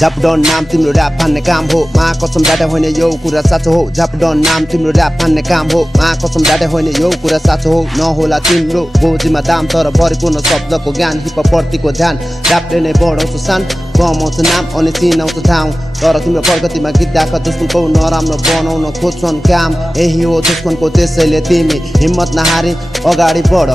जापडन नाम तिम्रो ऱ्याप फान्ने काम हो मा कसम डाटा होइन यो कुरा साँचो हो जापडन नाम तिम्रो ऱ्याप फान्ने काम हो मा कसम डाटा होइन यो कुरा साँचो हो नहोला तिम्रो गोजीमा दाम तर परिपूर्ण शब्दको ज्ञान हिप प्रतिको ध्यान ऱ्यापले नै बढाउँछ सान कमाउँछ नाम अनि चिनाउँछ ठाउँ तर तिम्रो प्रगतिमा गीत दाख दुश्मनको नराम्रो बनाउन खोज्छन् काम यही हो दुश्मनको त्यसैले तिमी हिम्मत नहारी अगाडि बढ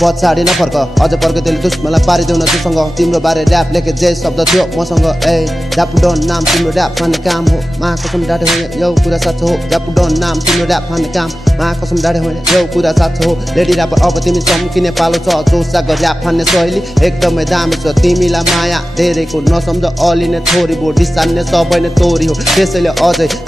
पछाडि नफर्क अझ प्रगतिले दुश्मनलाई पारिदेऊ न त्योसँग तिम्रो बारे ऱ्याप लेखे जे शब्द थियो मसँग ए जापुडन नाम तिम्रो ऱ्याप फान्ने काम हो मा कसम डाटे यो कुरा साँचो हो जापुडन नाम तिम्रो ऱ्याप फान्ने काम मा कसम डाटे होइन यो कुरा साँचो हो। लेडी ऱ्याप अब तिमी चम्किने पालो छ। जोसा ऱ्याप फान्ने शैली एकदमै दामी छ। तिमीलाई माया धेरैको नसम्झ अलिने थोरी भो डिसान्ने सबै तोरी हो। त्यसैले अझै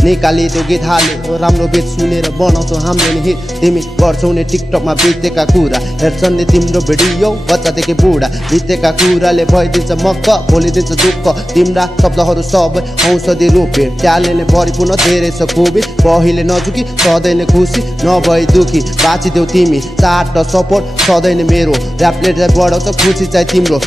निकालिदेऊ गीत हाल्यो राम्रो गीत सुनेर बनाउँछौ हाम्रो नि हिट। तिमी गर्छौ नि टिकटकमा बितेका कुरा। हेर्छन् नि तिम्रो भिडियो बच्चादेखि बुढा। बितेका कुराले भइदिन्छ मक्क भोलिदिन्छ दुःख। तिम्रा शब्दहरू सबै औषधि रूपे। ट्याले नै परिपूर्ण धेरै छ खुबी। पहिले नजुकी सधैँ नै खुसी। नभई दुखी बाँचिदेऊ तिमी। चाट सपोर्ट सधैँ नै मेरो। ऱ्यापले चाहिँ बढाउँछ खुसी चाहिँ तिम्रो।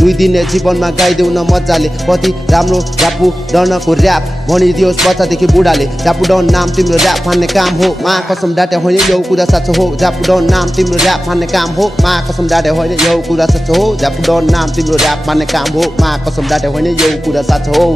दुई दिने जीवनमा गाइदेऊ न मजाले। कति राम्रो ऱ्यापु डनको ऱ्याप भनिदियोस् बच्चादेखि बुढाले। ऱ्यापु डन नाम तिम्रो ऱ्याप फान्ने काम हो। मा कसम डाटे होइन यो कुरा साँचो हो। ऱ्यापु डन नाम तिम्रो ऱ्याप फान्ने काम हो। मा कसम डाटे होइन यो कुरा साँचो हो। ऱ्यापु डन नाम तिम्रो ऱ्याप फान्ने काम हो। मा कसम डाटे होइन यो कुरा साँचो हो।